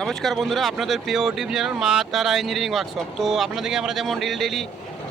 নমস্কার বন্ধুরা আপনাদের প্রিয় ইউটিউব চ্যানেল মা তারা ইঞ্জিনিয়ারিং ওয়ার্কশপ তো আপনাদেরকে আমরা যেমন ডেলি ডেলি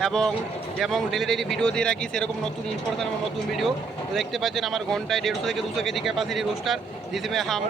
এবং যেমন ডেলি ডেলি ভিডিও দিয়ে রাখি সেরকম নতুন ইনফরমেশন এবং নতুন ভিডিও তো দেখতে পাচ্ছেন আমার ঘন্টায় দেড়শো থেকে দুশো কেজি ক্যাপাসিটি রোস্টার जिसमें हम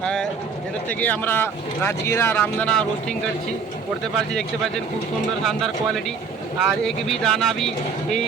আহ, এটার থেকে আমরা রাজগিরা রামদানা রোস্টিং করছি করতে পারছি দেখতে পাচ্ছেন খুব সুন্দর শানদার কোয়ালিটি আর এক বি দানা বি এই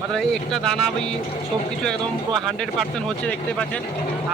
মানে একটা দানা বি সব কিছু একদম পুরো হান্ড্রেড পার্সেন্ট হচ্ছে দেখতে পাচ্ছেন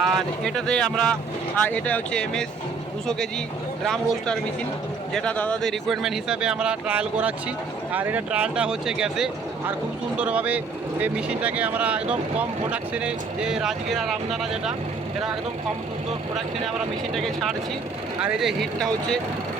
আর এটাতে আমরা আহ, এটা হচ্ছে এমএস দুশো কেজি ড্রাম রোস্টার মেশিন, যেটা দাদাদের রিকোয়ারমেন্ট হিসাবে আমরা ট্রায়াল করাচ্ছি। আর এটা ট্রায়ালটা হচ্ছে গ্যাসে। আর খুব সুন্দরভাবে এই মেশিনটাকে আমরা একদম কম প্রোডাকশনে যে রাজগিরা, রামদানা যেটা এটা একদম কম সুন্দর প্রোডাকশনে আমরা মেশিনটাকে ছাড়ছি। আর এই যে হিটটা হচ্ছে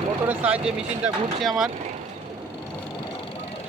মোটরের সাহায্যে মেশিনটা ঘুরছে আমার।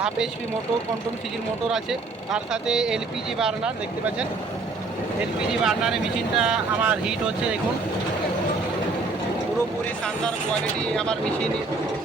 হাফ এইচপি মোটর কন্ট্রোল সিজির মোটর আছে। তার সাথে এলপিজি বার্নার দেখতে পাচ্ছেন? এলপিজি বার্নারে মেশিনটা আমার হিট হচ্ছে, দেখুন। পুরোপুরি শানদার কোয়ালিটি আমার মেশিন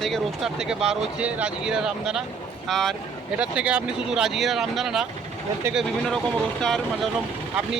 থেকে রোস্টার থেকে বার হচ্ছে রাজগিরা রামদানা। আর এটার থেকে আপনি শুধু রাজগিরা রামদানা না, এর থেকে বিভিন্ন রকম রোস্টার মানে আপনি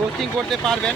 রোস্টিং করতে পারবেন।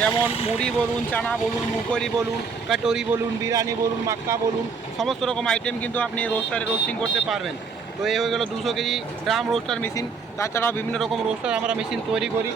যেমন মুড়ি বলুন, চানা বলুন মুখরি বলুন, কাটরি বলুন, বিরিয়ানি বলুন, মাক্কা বলুন, সমস্ত রকম আইটেম কিন্তু আপনি রোস্টারে রোস্টিং করতে পারবেন। তো এই হয়ে গেল দুশো কেজি ড্রাম রোস্টার মেশিন তাছাড়াও বিভিন্ন রকম রোস্টার আমরা মেশিন তৈরি করি।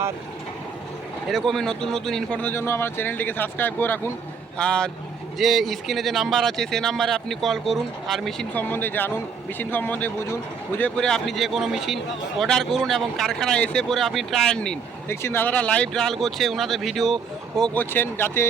আর এরকমই নতুন নতুন ইনফরমেশনের জন্য আমার চ্যানেলটিকে সাবস্ক্রাইব করে রাখুন। আর যে স্ক্রিনে যে নাম্বার আছে, সেই নাম্বারে আপনি কল করুন আর মেশিন সম্বন্ধে জানুন মেশিন সম্বন্ধে বুঝুন। বুঝে পরে আপনি যে কোনো মেশিন অর্ডার করুন এবং কারখানায় এসে পরে আপনি ট্রায়াল নিন। দেখছেন দাদারা লাইভ ট্রায়াল করছে ওনাদের ভিডিও ও করছেন যাতে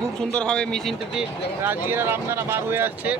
খুব সুন্দরভাবে মেশিনটাতে রাজগীরা রামদানা বার হয়ে আসছে।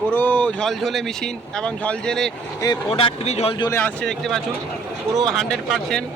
পুরো ঝলঝলে মেশিন এবং ঝলঝলে এ প্রোডাক্টটি ঝলঝলে আসছে, দেখতে পাচ্ছেন। পুরো হান্ড্রেড পারসেন্ট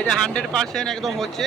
এটা হান্ড্রেড পার্সেন্ট একদম হচ্ছে।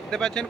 দেখতে পাচ্ছেন,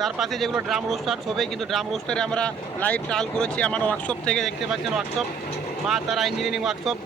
তার পাশে যেগুলো ড্রাম রোস্টার, সবই কিন্তু ড্রাম রোস্টারে আমরা লাইভ ট্রায়াল করেছি। আমার ওয়ার্কশপ থেকে দেখতে পাচ্ছেন ওয়ার্কশপ মা তারা ইঞ্জিনিয়ারিং ওয়ার্কশপ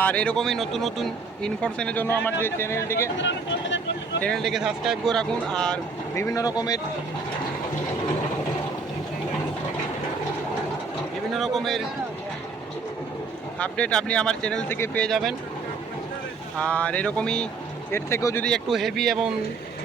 আর এরকমই নতুন নতুন ইনফরমেশনের জন্য আমার যে চ্যানেলটিকে চ্যানেলটিকে সাবস্ক্রাইব করে রাখুন। আর বিভিন্ন রকমের বিভিন্ন রকমের আপডেট আপনি আমার চ্যানেল থেকে পেয়ে যাবেন। আর এরকমই এর থেকেও যদি একটু হেভি এবং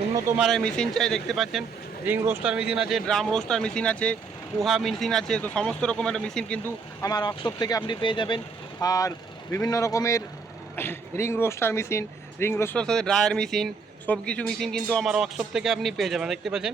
উন্নত মানের মেশিন চাই দেখতে পাচ্ছেন রিং রোস্টার মেশিন আছে ড্রাম রোস্টার মেশিন আছে, পোহা মেশিন আছে, তো সমস্ত রকমের মেশিন কিন্তু আমার ওয়ার্কশপ থেকে আপনি পেয়ে যাবেন। আর বিভিন্ন রকমের ring roaster machine ring roaster সাথে ড্রায়ার মেশিন সব কিছু মেশিন কিন্তু আমার ওয়ার্কশপ থেকে আপনি পেয়ে যাবেন। দেখতে পাচ্ছেন?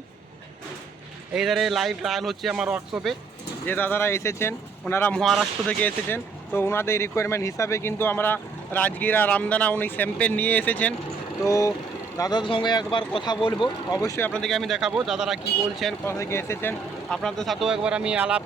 এই ধারে লাইভ ট্রায়াল হচ্ছে আমার ওয়ার্কশপে যে দাদারা এসেছেন, ওনারা মহারাষ্ট্র থেকে এসেছেন, তো ওনাদের রিকোয়ারমেন্ট হিসাবে কিন্তু আমরা রাজগিরা, রামদানা উনি স্যাম্পেল নিয়ে এসেছেন। তো দাদাদের সঙ্গে একবার কথা বলব। অবশ্যই আপনাদেরকে আমি দেখাবো দাদারা কি বলছেন, কোথা থেকে এসেছেন। আপনাদের সাথেও একবার আমি আলাপ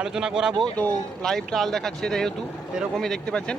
আলোচনা করাবো। তো লাইভ ট্রায়াল দেখাচ্ছে যেহেতু এরকমই দেখতে পাচ্ছেন।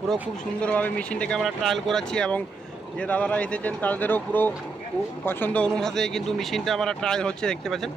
পুরো খুব সুন্দরভাবে মেশিনটাকে আমরা ট্রায়াল করাচ্ছি এবং যে দাদারা এসেছেন, তাদেরও পুরো পছন্দ অনুভাবে কিন্তু মেশিনটা আমরা ট্রায়াল হচ্ছে, দেখতে পাচ্ছেন।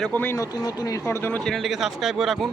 এরকমই নতুন নতুন ইনফোর জন্য চ্যানেলটিকে সাবস্ক্রাইব করে রাখুন।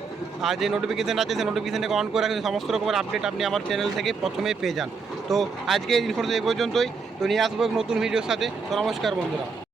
আর যে নোটিফিকেশান আছে, সেই নোটিফিকেশানটাকে অন করে রাখুন। সমস্ত রকমের আপডেট আপনি আমার চ্যানেল থেকে প্রথমেই পেয়ে যান। তো আজকে ইনফর্মেশন এই পর্যন্তই। তো নিয়ে আসব নতুন ভিডিওর সাথে। তো নমস্কার বন্ধুরা।